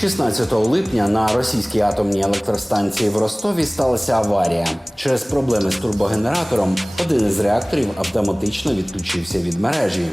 16 липня на російській атомній електростанції в Ростові сталася аварія. Через проблеми з турбогенератором один із реакторів автоматично відключився від мережі,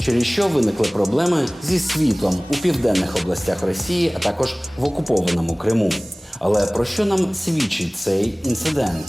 через що виникли проблеми зі світлом у південних областях Росії, а також в окупованому Криму. Але про що нам свідчить цей інцидент?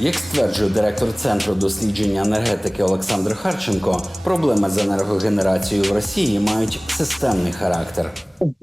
Як стверджує директор центру дослідження енергетики Олександр Харченко, проблеми з енергогенерацією в Росії мають системний характер.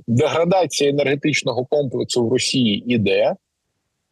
деградація енергетичного комплексу в Росії іде.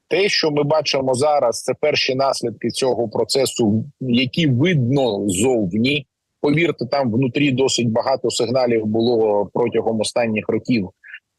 Те, що ми бачимо зараз, це перші наслідки цього процесу, які видно зовні. Повірте, там внутрі досить багато сигналів було протягом останніх років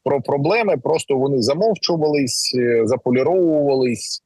про проблеми. Просто вони замовчувались, е, заполіровувались,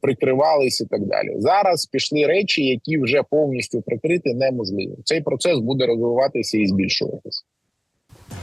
прикривались і так далі. Зараз пішли речі, які вже повністю прикрити неможливо. Цей процес буде розвиватися і збільшуватися.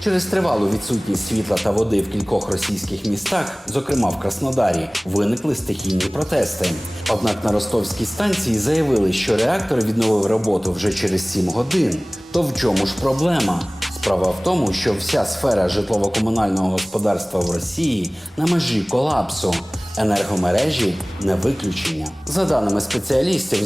Через тривалу відсутність світла та води в кількох російських містах, зокрема в Краснодарі, виникли стихійні протести. Однак на ростовській станції заявили, що реактор відновив роботу вже через 7 годин. То в чому ж проблема? Справа в тому, що вся сфера житлово-комунального господарства в Росії на межі колапсу. Енергомережі не виключення. За даними спеціалістів,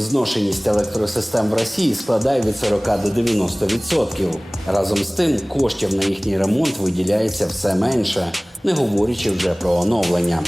зношеність електросистем в Росії складає від 40 до 90%. Разом з тим, коштів на їхній ремонт виділяється все менше, не говорячи вже про оновлення.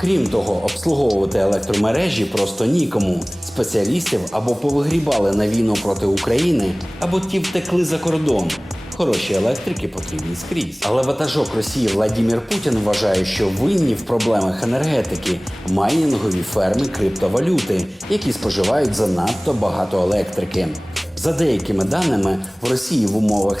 Крім того, обслуговувати електромережі просто нікому. Спеціалістів або повигрібали на війну проти України, або ті втекли за кордон. Хороші електрики потрібні скрізь. Але ватажок Росії Владімір Путін вважає, що винні в проблемах енергетики майнінгові ферми криптовалюти, які споживають занадто багато електрики. За деякими даними, в Росії в умовах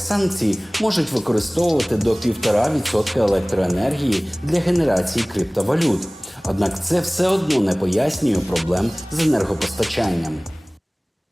санкцій можуть використовувати до 1,5% електроенергії для генерації криптовалют. Однак це все одно не пояснює проблем з енергопостачанням.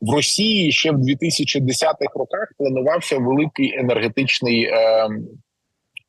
В Росії ще в 2010-х роках планувався великий енергетичний е,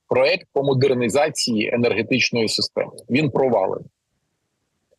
проект по модернізації енергетичної системи. Він провалений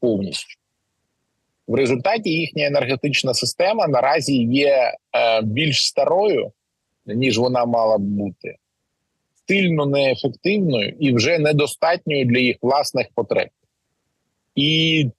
повністю. В результаті їхня енергетична система наразі є е, більш старою, ніж вона мала б бути, сильно неефективною і вже недостатньою для їх власних потреб. І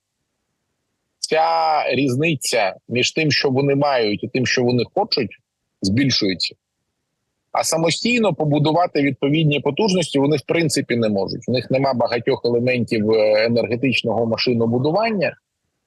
ця різниця між тим, що вони мають, і тим, що вони хочуть, збільшується. А самостійно побудувати відповідні потужності вони в принципі не можуть. У них нема багатьох елементів е, енергетичного машинобудування,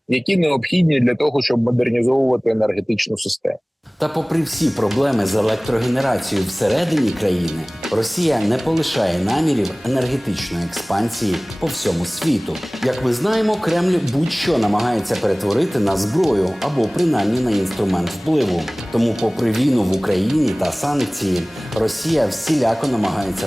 які необхідні для того, щоб модернізовувати енергетичну систему. Та, попри всі проблеми з електрогенерацією всередині країни, Росія не полишає намірів енергетичної експансії по всьому світу. Як ми знаємо, Кремль будь-що намагається перетворити на зброю або принаймні на інструмент впливу. Тому, попри війну в Україні та санкції, Росія всіляко намагається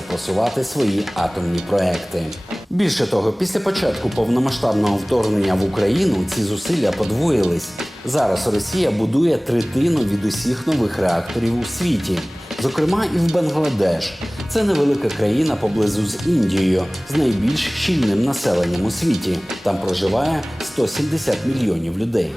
просувати свої атомні проекти. Більше того, після початку повномасштабного вторгнення в Україну ці зусилля подвоїлись. Зараз Росія будує третину від усіх нових реакторів у світі, зокрема і в Бангладеш. Це невелика країна поблизу з Індією з найбільш щільним населенням у світі. Там проживає 170 мільйонів людей.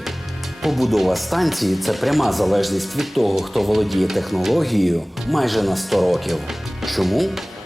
Побудова станції це пряма залежність від того, хто володіє технологією майже на 100 років. Чому?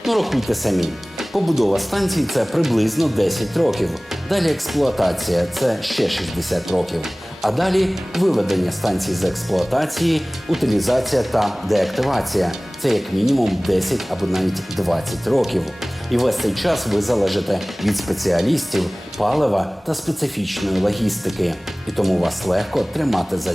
Ну рахуйте самі. Побудова станції це приблизно 10 років. Далі експлуатація це ще 60 років. А далі виведення станцій з експлуатації, утилізація та деактивація. Це як мінімум 10 або навіть 20 років. І весь цей час ви залежите від спеціалістів, палива та специфічної логістики. І тому вас легко тримати за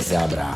зябра.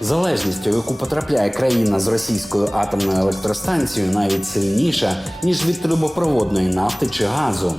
Залежність, у яку потрапляє країна з російською атомною електростанцією, навіть сильніша ніж від трубопроводної нафти чи газу.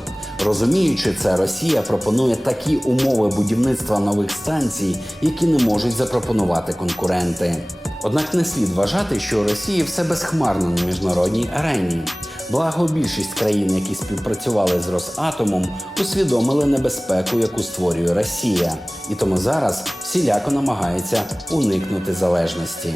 Розуміючи це, Росія пропонує такі умови будівництва нових станцій, які не можуть запропонувати конкуренти. Однак не слід вважати, що у Росії все безхмарно на міжнародній арені. Благо, більшість країн, які співпрацювали з Росатомом, усвідомили небезпеку, яку створює Росія, і тому зараз всіляко намагається уникнути залежності.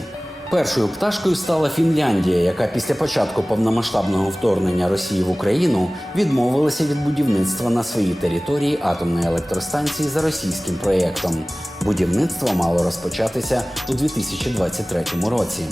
Першою пташкою стала Фінляндія, яка після початку повномасштабного вторгнення Росії в Україну відмовилася від будівництва на своїй території атомної електростанції за російським проєктом. Будівництво мало розпочатися у 2023 році.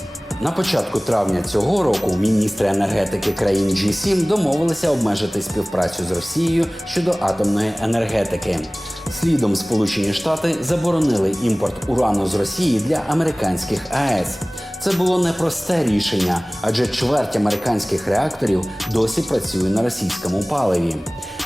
На початку травня цього року міністри енергетики країн G7 домовилися обмежити співпрацю з Росією щодо атомної енергетики. Слідом Сполучені Штати заборонили імпорт урану з Росії для американських АЕС. Це було непросте рішення, адже чверть американських реакторів досі працює на російському паливі.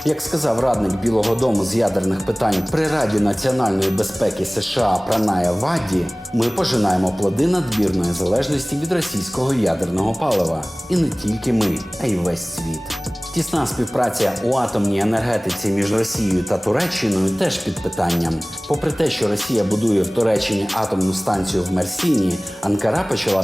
Як сказав радник Білого Дому з ядерних питань при Раді національної безпеки США Праная Вадді, ми пожинаємо плоди надмірної залежності від російського ядерного палива. І не тільки ми, а й весь світ. Тісна співпраця у атомній енергетиці між Росією та Туреччиною теж під питанням. Попри те, що Росія будує в Туреччині атомну станцію в Мерсіні, Анкара почала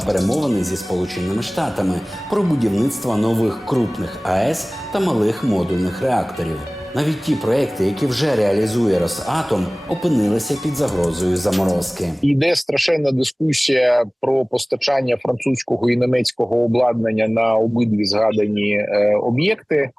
перемовини зі Сполученими Штатами про будівництво нових крупних АЕС та малих модульних реакторів. Навіть ті проекти, які вже реалізує Росатом, опинилися під загрозою заморозки. Йде страшенна дискусія про постачання французького і німецького обладнання на обидві згадані е, об'єкти.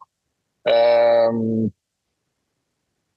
Е,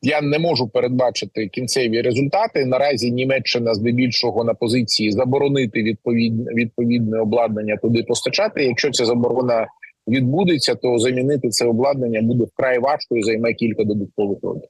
я не можу передбачити кінцеві результати. Наразі Німеччина здебільшого на позиції заборонити відповідне відповідне обладнання туди постачати. Якщо ця заборона відбудеться, то замінити це обладнання буде вкрай важко і займе кілька додаткових років.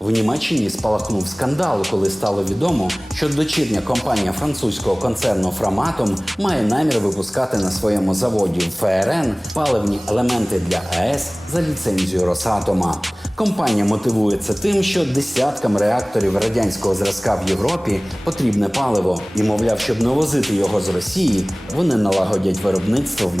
В Німеччині спалахнув скандал, коли стало відомо, що дочірня компанія французького концерну Фраматом має намір випускати на своєму заводі в ФРН паливні елементи для АЕС за ліцензією Росатома. Компанія мотивує це тим, що десяткам реакторів радянського зразка в Європі потрібне паливо, і мовляв, щоб не возити його з Росії, вони налагодять виробництво в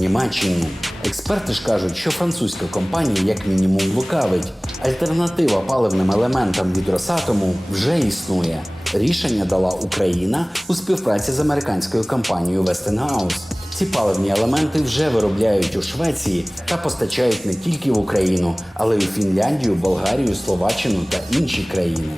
Німеччині. Експерти ж кажуть, що французька компанія як мінімум лукавить. Альтернатива паливним елементам від Росатому вже існує. Рішення дала Україна у співпраці з американською компанією Westinghouse. Ці паливні елементи вже виробляють у Швеції та постачають не тільки в Україну, але й у Фінляндію, Болгарію, Словаччину та інші країни.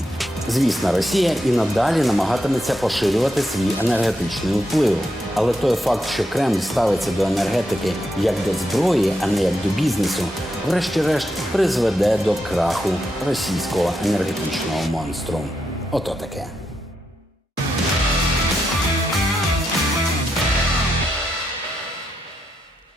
Звісно, Росія і надалі намагатиметься поширювати свій енергетичний вплив. Але той факт, що Кремль ставиться до енергетики як до зброї, а не як до бізнесу, врешті-решт призведе до краху російського енергетичного монстру. Ото таке.